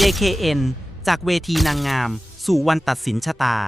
JKN จากเวทีนางงาม สู่วันตัดสินชะตา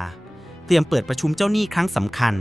เตรียมเปิดประชุมเจ้าหนี้ครั้งสำคัญ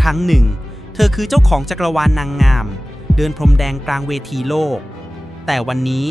ครั้งหนึ่ง เธอคือเจ้าของจักรวาลนางงาม เดินพรมแดงกลางเวทีโลก แต่วันนี้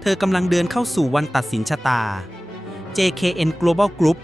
เธอกำลังเดินเข้าสู่วันตัดสินชะตา JKN Global Group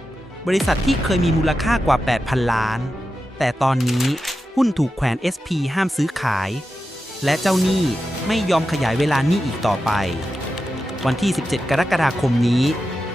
บริษัทที่เคยมีมูลค่ากว่า 8,000 ล้าน แต่ตอนนี้หุ้นถูกแขวน SP ห้ามซื้อขาย และเจ้าหนี้ไม่ยอมขยายเวลานี้อีกต่อไป วันที่ 17 กรกฎาคมนี้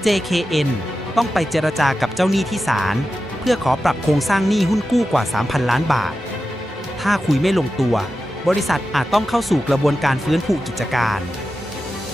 JKN ต้องไปเจรจากับเจ้าหนี้ที่ศาลเพื่อขอปรับโครงสร้างหนี้หุ้นกู้กว่า 3,000 ล้านบาท ถ้าคุยไม่ลงตัว บริษัทอาจต้องเข้าสู่กระบวนการฟื้นผูกิจการ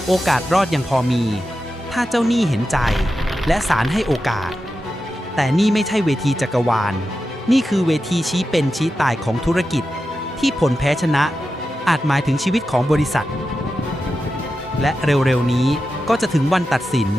โอกาสรอดยังพอมี ถ้าเจ้าหนี้เห็นใจ และศาลให้โอกาส แต่นี่ไม่ใช่เวทีจักรวาล นี่คือเวทีชี้เป็นชี้ตายของธุรกิจ ที่ผลแพ้ชนะ อาจหมายถึงชีวิตของบริษัท และเร็วๆนี้ก็จะถึงวันตัดสิน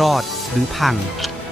รอดหรือพัง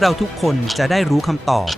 เราทุกคนจะได้รู้คำตอบ